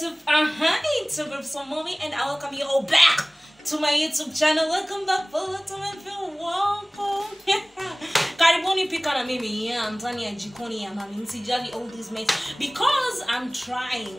YouTube? Uh-huh, it's your girl so mommy and I welcome you all back to my YouTube channel. Welcome back my film. Welcome. Karibuni pika na mimi yeah, ndani ya jikoni ya mami. Msijali all these mates because I'm trying.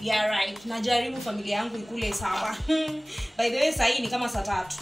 Yeah right. Najaribu familia yangu ikule sawa. By the way, sahi ni kama saa tatu.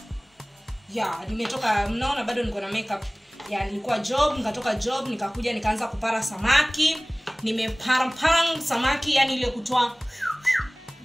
Yeah, nimetoka mnaona bado niko na makeup. Yeah, nilikuwa job, nikatoka job, nikakuja nikaanza kupara samaki. Nimepara para samaki yani ile kutoa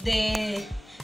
the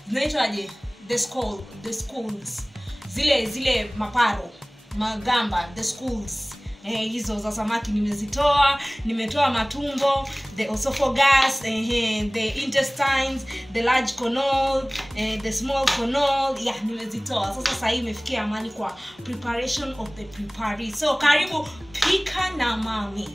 zinaitwaje? The school the schools zile zile maparo magamba the schools eh, hizo za samaki nimezitoa nimetoa matumbo the esophagus eh, the intestines the large canal eh, the small canal yeah nimezitoa. Sasa sahii imefikia amani kwa preparation of the prepari so karibu pika na mami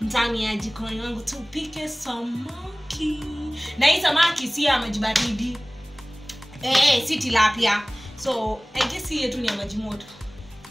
ndani ya jikoni wangu tupike samaki. Na hii samaki si ya maji baridi. Eh, si tilapia. So i guess hii yetu ni ya maji moto.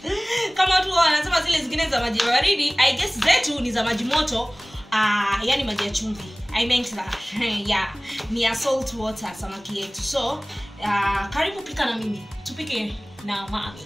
Kama tu wanasema zile zingine za maji baridi i guess zetu ni za maji moto. Uh, yani maji ya chumvi. I meant that. Yeah ni ya salt water samaki yetu. So uh, karibu pika na mimi. Tupike na mami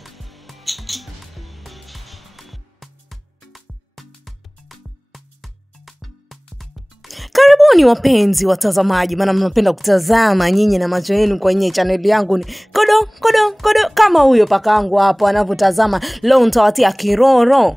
karibuni wapenzi watazamaji maana mnapenda kutazama nyinyi na macho yenu kwenye chaneli yangu ni kodo kodo kodo. Kama huyo paka wangu hapo anavyotazama leo ntawatia kiroro.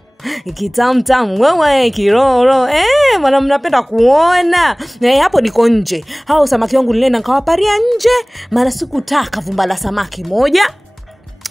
Kitamtam wewe kiroro. Eh, mana mnapenda kuona. Eh, hapo niko nje. Hao samaki wangu nilenda nkawaparia nje maana sikutaka vumba la samaki moja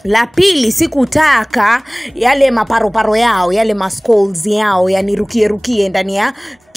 la pili sikutaka yale maparoparo yao yale mascols yao yanirukie rukie ndani ya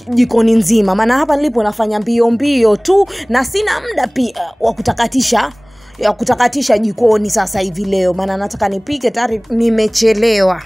jikoni nzima. Maana hapa nilipo nafanya mbio mbio tu na sina muda pia wa kutakatisha ya kutakatisha jikoni sasa hivi leo. Maana nataka nipike tayari nimechelewa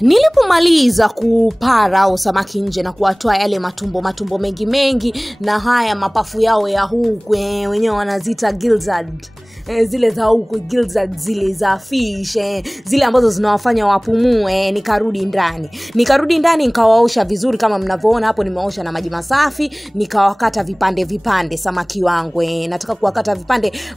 nilipomaliza kupara au samaki nje na kuwatoa yale matumbo matumbo mengi mengi na haya mapafu yao ya huku eh, wenyewe wanazita gilzard eh, zile za huku gilzard zile za fish eh, zile ambazo zinawafanya wapumue eh, nikarudi ndani. Nikarudi ndani nikawaosha vizuri kama mnavyoona hapo nimeosha na maji masafi nikawakata vipande vipande samaki wangu eh, nataka kuwakata vipande.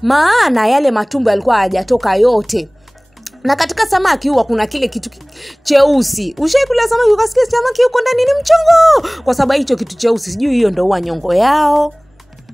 Maana yale matumbo yalikuwa hayajatoka yote na katika samaki huwa kuna kile kitu ki- cheusi. Ushaikula samaki ukasikia samaki huko ndani ni mchongo kwa sababu hicho kitu cheusi sijui hiyo ndo huwa nyongo yao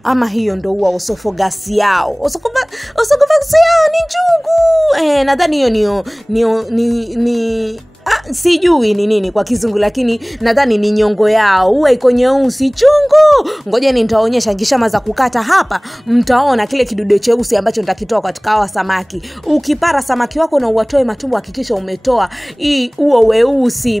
ama hiyo ndo huwa osofogasi yao. Osofogasi yao ni chungu. eh, nadhani hiyo ni, ni, ni, ni Ah, sijui ni nini kwa kizungu lakini nadhani ni nyongo yao. Huwa iko nyeusi chungu! Ngojeni nitaonyesha nkishama za kukata hapa mtaona kile kidude cheusi ambacho nitakitoa katika hawa samaki. Ukipara samaki wako na uwatoe matumbo hakikisha umetoa hii huo weusi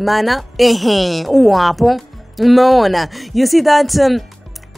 maana ehe huo hapo. Umeona? You see that um,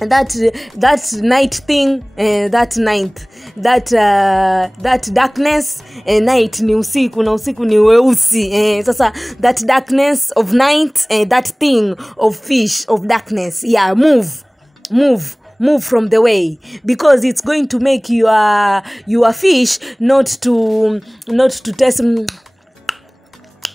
that that night thing eh, that night that uh, that darkness eh, night ni usiku na usiku ni weusi eh, sasa that darkness of night eh, that thing of fish of darkness. Yeah move move move from the way. Because it's going to make your your fish not to not to mm,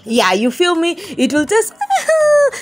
yeah you feel me? It will taste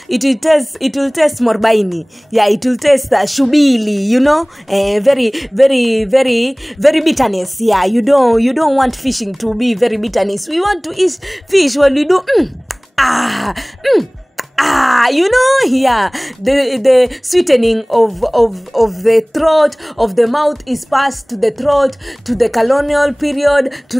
it will taste it will taste morbaini. Yeah it will taste uh, shubili you know? Uh, very very very very bitterness. Yeah you don't you don't want fishing to be very bitterness. We want to eat fish when we do mm, ah mm, ah you know yeah the the sweetening of of of the throat of the mouth is passed to the throat to the colonial period to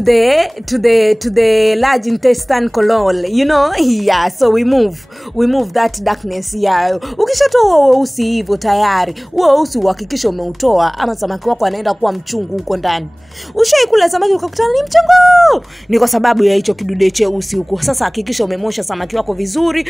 the to the to the large intestine colon you know yeah so we move we move that darkness yeah ukishatoa weusi hivyo tayari huo weusi uhakikisha umeutoa ama samaki wako anaenda kuwa mchungu huko ndani. Ushaikula samaki ukakutana ni mchungu! Ni kwa sababu ya hicho kidude cheusi huko. Sasa hakikisha umemosha samaki wako vizuri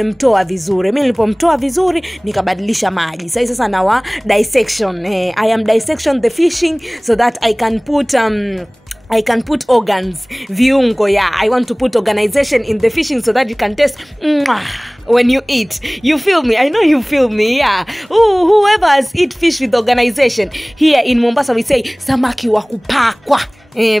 umemtoa vizuri mi nilipomtoa vizuri nikabadilisha maji Sasa sasa nawa dissection eh, i am dissection the fishing so that i can put um, I can put organs, viungo, yeah. I want to put organization in the fishing so that you can taste mwah, when you eat. You feel me? I know you feel me, yeah. Ooh, whoever has eat fish with organization. Here in Mombasa we say samaki wa kupakwa. Eh,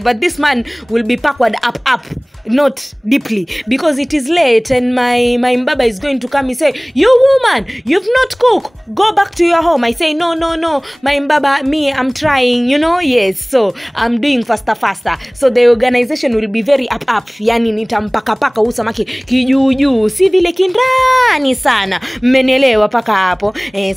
but this man will be backward up up not deeply. Because it is late and my my mbaba is going to come. And say you woman you've not cooked go back to your home. I say no no no. My mbaba me i'm trying you know? Yes. So i'm doing faster faster. So the organization will be very up up. Yani nitampakapaka huu samaki kijuujuu si vile kindani sana. Mmenielewa paka hapo? Eh,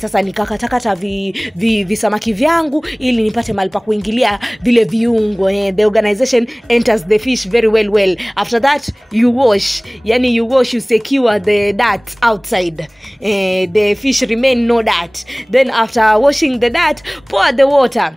sasa nikakatakata vi, vi, visamaki vyangu ili nipate mali pa kuingilia vile viungo eh, the organization enters the fish very well well. After that you wash. Yani you wash you secure the dirt outside. Eh, the fish remain no dirt. Then after washing the dirt pour the water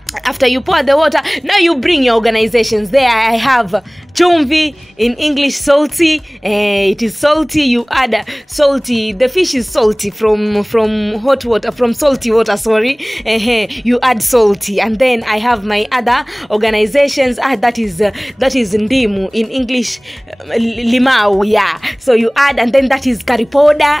after you pour the water now you bring your organizations. There i have chumvi in english salty uh, it is salty you add salty the fish is salty from from hot water from salty water sorry uh, you add salty. And then i have my other organizations ah, that is uh, that is ndimu in english uh, limau yeah. So you add and then that is karipoda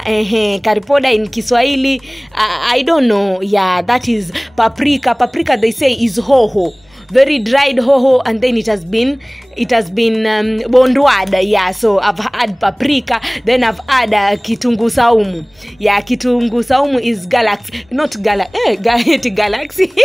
uh, karipoda in kiswahili uh, i don't know yeah that is paprika. Paprika they say is hoho very dried hoho and then it has been it has been um, bondwada yeah so i've had paprika then i've had uh, kitungu saumu. Yeah kitungu saumu is galaxy not gala eh, ga- galaxy.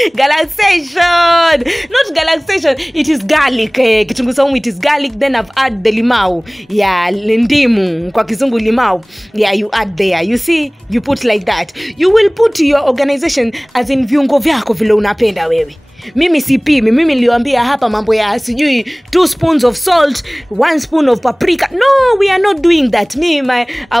Galaxation! Not galaxation it is garlic eh, kitungu saumu it is garlic then i've add the limau. Yeah ndimu kwa kizungu limau. Yeah you add there. You see you put like that. You will put your organization as in viungo vyako vile unapenda wewe mimi sipimi mimi niliwambia hapa mambo ya sijui two spoons of salt one spoon of paprika. No we are not doing that. Mi my, i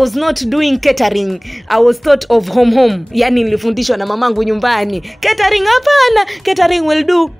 was not doing catering. I was thought of home home. Yani nilifundishwa na mamangu nyumbani. Catering hapana. Catering will do.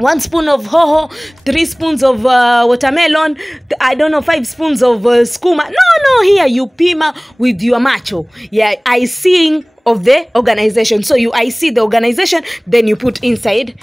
One spoon of hoho three spoons of uh, watermelon i don't know five spoons of uh, skuma. No no here you pima with your macho. Yeah i seeing of the organization. So you i see the organization then you put inside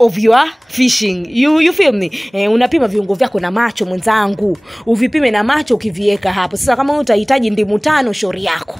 of your fishing. You you feel me? Eh, unapima viungo vyako na macho mwenzangu. Uvipime na macho ukiviweka hapo. Sasa kama utahitaji ndimu tano shori yako.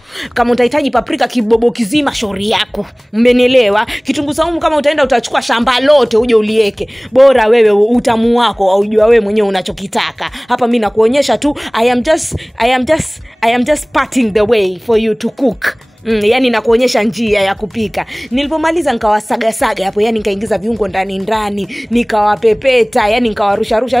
Kama utahitaji paprika kibobo kizima shauri yako. Mmenielewa kitunguu saumu kama utaenda utachukua shamba lote uje ulieke. Bora wewe utamu wako aujua wewe mwenyewe unachokitaka. Hapa mi nakuonyesha tu i am just i am just i am just parting the way for you to cook Mm, yani nakuonyesha njia ya kupika. Nilipomaliza nkawasagasaga hapo yani nikaingiza viungo ndani ndani nikawapepeta yani nkawarusharusha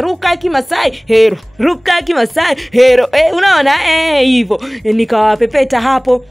ruka kimasai hero ruka kimasai hero. Eh, unaona? Hivyo eh, nikawapepeta hapo.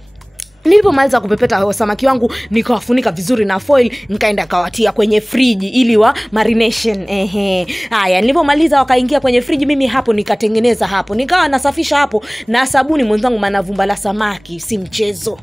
Nilipomaliza kupepeta samaki wangu nikawafunika vizuri na foil nikaenda kawatia kwenye friji ili wa marination. Ehe. Haya nilipomaliza wakaingia kwenye friji mimi hapo nikatengeneza hapo. Nikawa nasafisha hapo na sabuni mwenzangu maana vumba la samaki si mchezo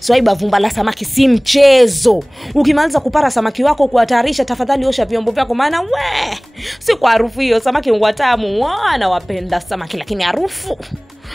swaiba vumba la samaki si mchezo. Ukimaliza kupara samaki wako kuwatayarisha tafadhali osha vyombo vyako maana we si kwa harufu hiyo. Samaki watamu wana wapenda samaki lakini harufu.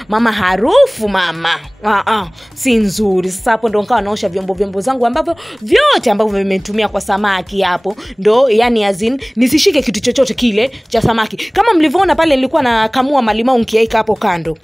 Mama harufu mama. Uh-uh, si nzuri. Sasa hapo ndo nkawa naosha vyombo vyombo zangu ambavyo vyote ambavyo vimetumia kwa samaki hapo. Ndo yani azin nisishike kitu chochote kile cha samaki. Kama mlivyoona pale nilikuwa nakamua malimau nkiaika hapo kando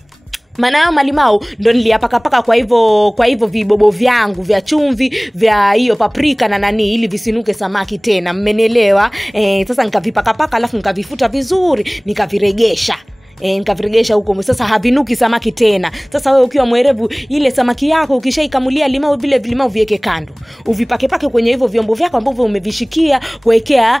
maana hayo malimau ndo niliyapakapaka kwa hivyo kwa hivyo vibobo vyangu vya chumvi vya hiyo paprika na nanii ili visinuke samaki tena. Mmenelewa e, sasa nikavipakapaka alafu nikavifuta vizuri nikaviregesha E, nikaviregesha huko sasa havinuki samaki tena. Sasa wewe ukiwa mwerevu ile samaki yako ukishaikamulia limau vile vilimau viweke kando. Uvipakepake kwenye hivyo vyombo vyako ambavyo umevishikia kuwekea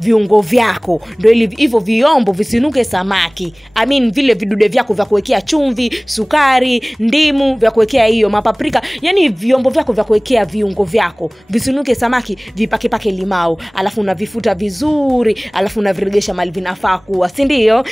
viungo vyako. Ndo ili hivyo vyombo visinuke samaki. I mean, vile vidude vyako vya kuwekea chumvi sukari ndimu vya kuwekea hiyo mapaprika. Yani vyombo vyako vya kuwekea viungo vyako. Visinuke samaki vipakepake limau. Alafu unavifuta vizuri. Alafu unaviregesha mali vinafaa kuwa. Sindio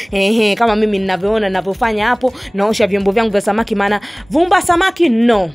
kama mimi ninavyoona navyofanya hapo. Naosha vyombo vyangu vya samaki maana vumba samaki no.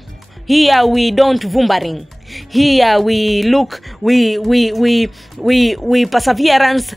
Here we don't vumbering here we look we we we we, we perseverance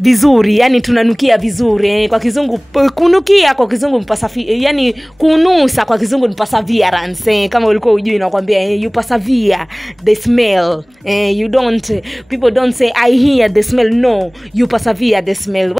vizuri. Yani tunanukia vizuri. Kwa kizungu kunukia kwa kizungu mpasafi, yani kunusa kwa kizungu ni perseverance. Eh, kama ulikuwa ujui nakwambia eh, you persevere the smell. Eh, you don't people don't say i hear the smell. No you persevere the smell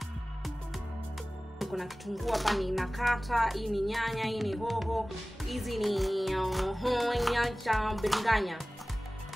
kuna hapa ni nakata, hii ni nyanya hii ni hoho hizi ni uh, cha biringanya.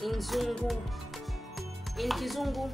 Inzungu. In kizungu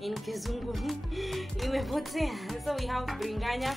in kizungu imepotea. So we have biringanya.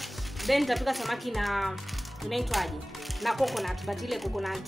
Then tapika samaki na inaitwaje? Na coconut but ile coconut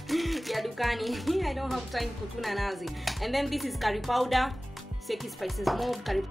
ya dukani. I don't have time kutuna nazi. And then this is curry powder. Seki spices mob curry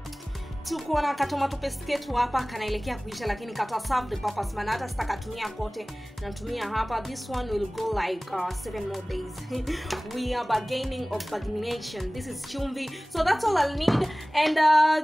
tuko na katomato paste ketu hapa kanaelekea kuisha lakini kata serve the purpose. Maana hata sitakatumia kote natumia hapa. This one will go like uh, seven more days. We are bargaining of bargaination. This is chumvi. So that's all i'll need. And uh,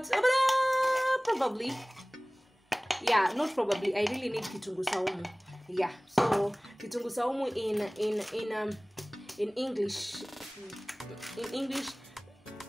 probably. Yeah not probably. I really need kitungu saumu. Yeah so kitungu saumu in in in um, in english in english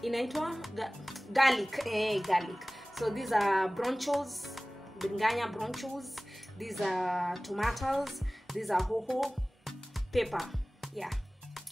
inaitwa ga- garlic. Eh, garlic so these are bronchos bringanya bronchos these are tomatoes. These are hoho pepper yeah.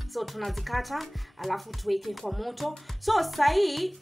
So tunazikata alafu tuweke kwa moto. So sahii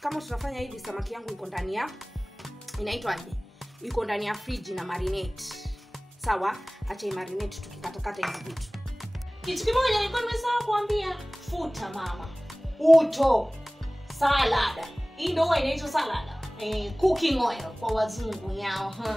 kama tunafanya hivi samaki yangu iko ndani ya inaitwaje? Iko ndani ya friji na marinate. Sawa? Acha imarinate tukikatakata hizi vitu. Kitu kimoja nilikuwa nimesahau kuambia futa mama. Uto. Salada. Hii ndio inaitwa salada eh, cooking oil kwa wazungu yao huh?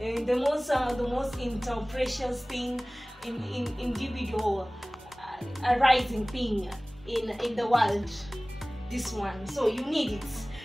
eh, the most uh, the most inter precious thing in, in individual uh, a rising thing in in the world. This one. So you need it.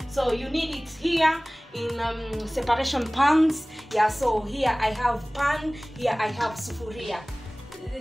So you need it here in um, separation pans. Yeah so here i have pan here i have sufuria.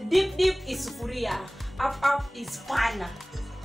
Deep deep is sufuria. Up up is pan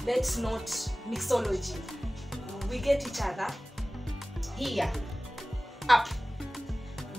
that's not mixology. We get each other here. Up.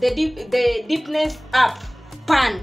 The deep the deepness up. Pan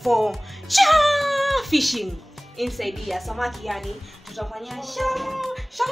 for cha fishing. Inside here samaki yani tutafanya sha sha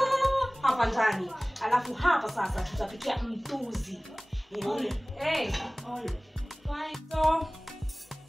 hapa ndani. Alafu hapa sasa tutapikia mtuzi Ni- eh, so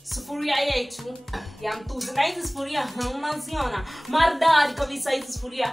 sufuria yetu ya mtuzi na hizi sufuria unaziona maridadi kabisa hizi sufuria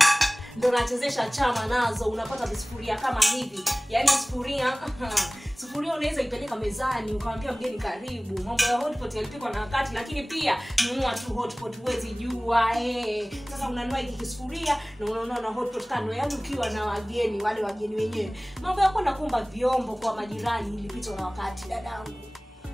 ndo nachezesha chama nazo unapata visufuria kama hivi. Yaani sufuria sufuria unaweza ipeleka mezani ukamwambia mgeni karibu. Mambo ya hotpot yalipikwa na wakati lakini pia nunua tu hotpot huwezi jua eh. sasa unanua hiki kisufuria na unanua na hotpot kando. Yaani ukiwa na wageni wale wageni wenyewe. Mambo ya kwenda kuomba vyombo kwa majirani ilipitwa na wakati dadangu.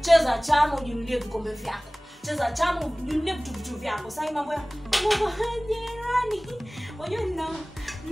Cheza chama ujinulie vikombe vyako. Cheza chama ujinulie vitu vitu vyako. Sai mambo ya mambo ya jirani wajua nina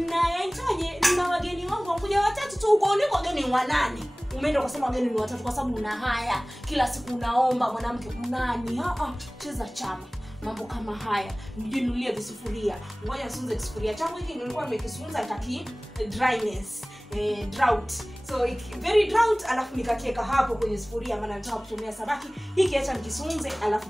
nayaitaje nina wageni wangu wakuja watatu tu huko, uliko wageni wanane umeenda ukasema wageni ni watatu kwa sababu una haya. Kila siku unaomba mwanamke unani ah, ah, cheza chama. Mambo kama haya. Mjinulie visufuria. Ngoja nisunze kisufuria changu hiki nilikuwa nimekisunza nikaki dryness eh, drought. So iki- very drought alafu nikakieka hapo kwenye sufuria maana nataka kutumia sabaki. Hiki acha nikisunze alafu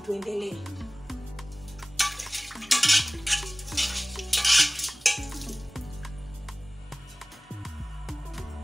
tuendelee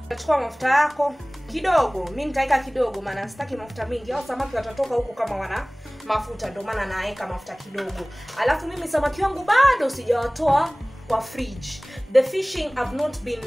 utachukua mafuta yako. Kidogo. Mi nitaweka kidogo maana sitaki mafuta mingi. Au samaki watatoka huko kama wana mafuta ndio maana naweka mafuta kidogo. Alafu mimi samaki wangu bado sijawatoa kwa fridge. The fishing have not been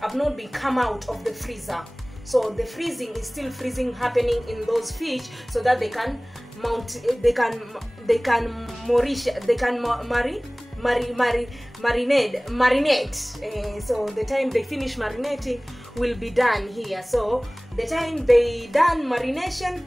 have not been come out of the freezer. So the freezing is still freezing happening in those fish so that they can mount they can they can morish they can ma- mari mari, mari, marinade marinate. Uh, so the time they finish marinating will be done here. So the time they done marination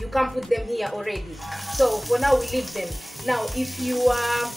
you can put them here already. So for now we leave them. Now if you are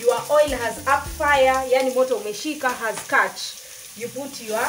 your oil has up fire yani moto umeshika has catch you put your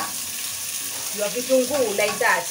your vitunguu like that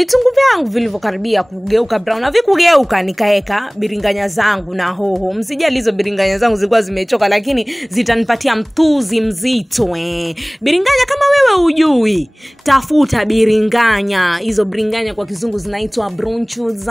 vitungu vyangu vilivyokaribia kugeuka brown havikugeuka nikaeka biringanya zangu na hoho msijali hizo biringanya zangu zilikuwa zimechoka lakini zitanipatia mtuzi mzito eh. biringanya kama wewe ujui tafuta biringanya hizo biringanya kwa kizungu zinaitwa bronchus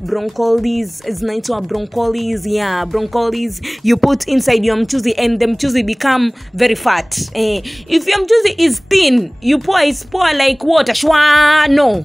broncolis zinaitwa broncolis yeah broncolis you put inside your mchuzi and the mchuzi become very fat eh. if your mchuzi is thin you pour is pour like water shwa no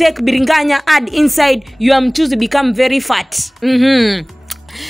take biringanya add inside your mchuzi become very fat mm-hmm.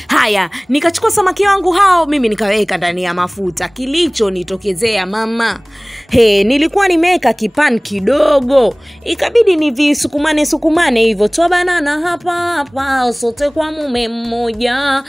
Haya nikachukua samaki wangu hao mimi nikaweka ndani ya mafuta. Kilichonitokezea mama. He nilikuwa nimeweka kipan kidogo. Ikabidi nivisukumane sukumane hivyo. Toa banana hapa hapa. Sote kwa mume mmoja.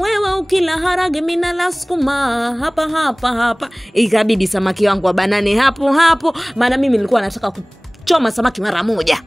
Wewe ukila harage mina la sukuma. Hapa hapa hapa. Ikabidi samaki wangu wabanane hapo hapo. Maana mimi nilikuwa nataka kuchoma samaki mara moja.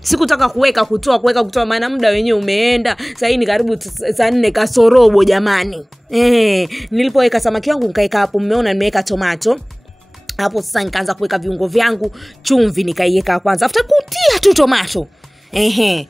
Sikutaka kuweka kutoa kuweka kutoa maana muda wenyewe umeenda. Sahii ni karibu saa nne kasorobo jamani. E, nilipoweka samaki wangu nkaeka hapo mmeona nimeweka tomato. Hapo sasa nikaanza kuweka viungo vyangu chumvi nikaiweka kwanza. After kutia tu tomato. Ehe.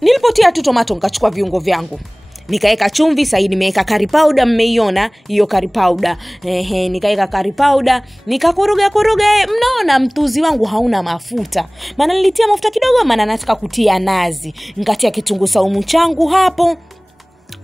Nilipotia tu tomato nikachukua viungo vyangu nikaweka chumvi sahii nimeweka kari powder mmeiona hiyo kari powder. Ehe nikaweka kari powder nikakoroga koroga mnaona mtuzi wangu hauna mafuta. Maana nilitia mafuta kidogo maana nataka kutia nazi. Nikatia kitunguu saumu changu hapo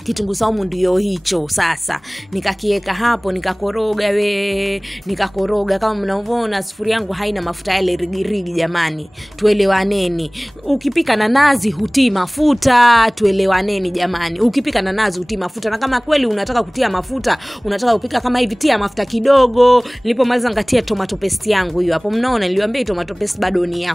kitunguu saumu ndio hicho. Sasa nikakieka hapo nikakoroga we nikakoroga. Kama mnavyoona sufuri yangu haina mafuta yale rigirigi jamani. Tuelewaneni. Ukipika na nazi hutii mafuta. Tuelewaneni jamani. Ukipika na nazi hutii mafuta. Na kama kweli unataka kutia mafuta unataka kupika kama hivi tia mafuta kidogo. Nilipomaliza ngatia tomato paste yangu hiyo. Hapo mnaona niliwambia tomato paste bado ni ya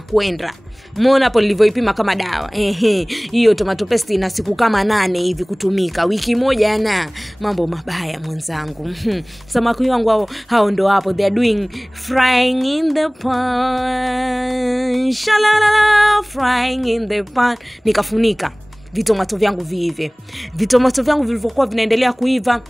kwenda. Mona hapo nilivyoipima kama dawa. Ehe hiyo tomato paste ina siku kama nane hivi kutumika wiki moja na mambo mabaya mwenzangu. Mhm. samaki wangu hao, hao ndo hapo. They are doing frying in the pan. Shalalala frying in the pan. Nikafunika vitomato vyangu viive. Vitomato vyangu vilivyokuwa vinaendelea kuiva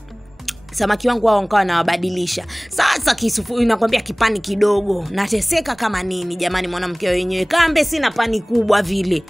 samaki wangu hao nkawa nawabadilisha. Sasa kisufu nakwambia kipani kidogo. Nateseka kama nini jamani mwanamke wenyewe. Kambe sina pani kubwa vile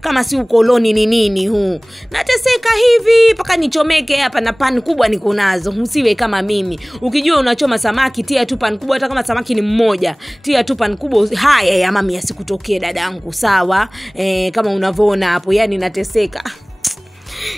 Kama si ukoloni ni nini huu? Nateseka hivi mpaka nichomeke hapa na pan kubwa niko nazo. Usiwe kama mimi. Ukijua unachoma samaki tia tu pan kubwa hata kama samaki ni mmoja tia tu pan kubwa. Haya ya mami asikutokee dadangu sawa? E, kama unavyoona hapo yani nateseka.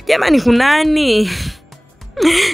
Jamani kunani?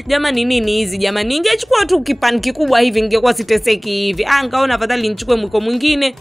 Jamani nini hizi? Jamani ningechukua tu kipan kikubwa hivi ningekuwa siteseki hivi. Ah, nkaona afadhali nichukue mwiko mwingine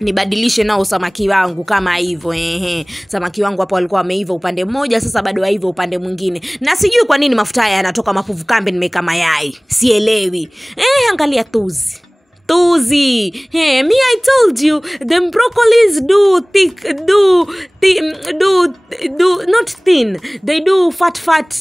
nibadilishe nao samaki wangu kama hivyo ehe. Samaki wangu hapo walikuwa wameiva upande mmoja sasa bado waiva upande mwingine. Na sijui kwa nini mafuta haya yanatoka mapuvu kambe nimeka mayai. Sielewi. Eh, angalia tuzi. Tuzi. Hey, me i told you the broccolis do thick do thi, do do not thin. They do fat fat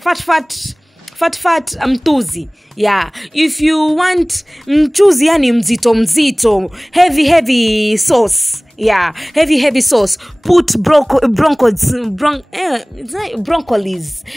fat fat fat fat mtuzi. Yeah. If you want mchuzi yani mzito mzito heavy heavy sauce. Yeah. Heavy heavy sauce. Put bronco, broncos bron, eh,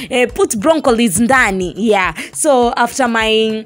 eh, put broncolis ndani. Yeah. So after my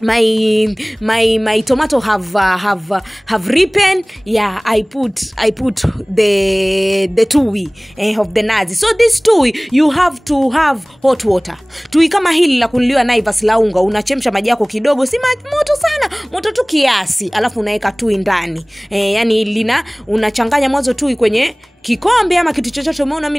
my my my tomato have uh, have uh, have ripen. Yeah i put i put the the tui eh, of the nazi. So this tui you have to have hot water. Tui kama hili la kunuliwa naivas la unga unachemsha maji yako kidogo si moto sana moto tu kiasi alafu unaweka tui ndani. Eh, yani lina unachanganya mwanzo tui kwenye kikombe ama kitu chochote umeona mi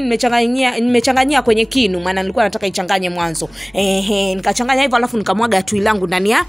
nimechanganyia nimechanganyia kwenye kinu maana nilikuwa nataka ichanganye mwanzo. Ehe nikachanganya hivyo alafu nikamwaga tui langu ndani ya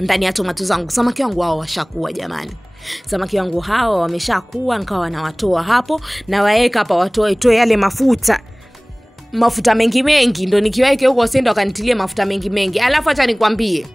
ndani ya tomato zangu. Samaki wangu hao washakuwa jamani. Samaki wangu hawa wameshakuwa nikawa nawatoa hapo nawaweka hapa watoe toe yale mafuta. Mafuta mengi mengi ndo nikiweke huko sendo wakanitilie mafuta mengi mengi. Alafu hacha nikwambie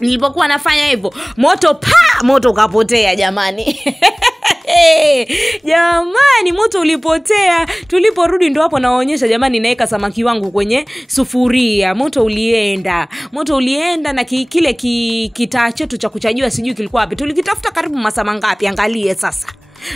nilipokuwa nafanya hivyo moto pa moto ukapotea jamani. Jamani moto ulipotea. Tuliporudi ndo hapo nawaonyesha jamani naweka samaki wangu kwenye sufuria. Moto ulienda moto ulienda na ki, kile ki, kitaa chetu cha kuchajua sijui kilikuwa wapi. Tulikitafuta karibu masaa mangapi angalie sasa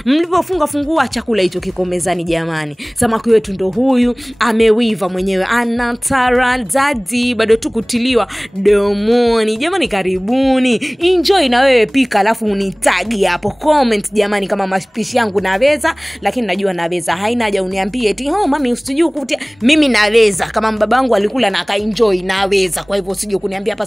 mlipofunga fungua chakula hicho kiko mezani jamani. Samaki wetu ndo huyu amewiva mwenyewe. Anataradadi bado tu kutiliwa domoni. Jamani karibuni. Enjoy na wewe pika alafu unitagi hapo. Comment jamani kama mapishi yangu naweza lakini najua naweza. Haina haja uniambie ti oh, mami usijui kutia mimi naweza. Kama babangu alikula na akaenjoy naweza. Kwa hivyo usije kuniambia hapa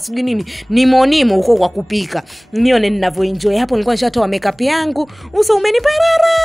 sijui nini. Nimonimo huko kwa kupika. Nione ninavyoenjoy hapo nilikuwa nishatoa makeup yangu. Uso umeniparara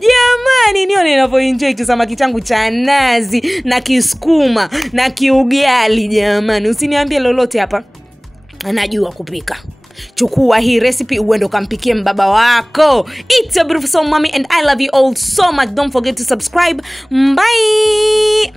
jamani nione inavyoenjoi kisamaki changu cha nazi na kisukuma na kiugali. Jamani usiniambie lolote hapa. Anajua kupika. Chukua hii recipe uende ukampikie mbaba wako. It's your beautiful soul mommy and i love you all so much. Don't forget to subscribe. Bye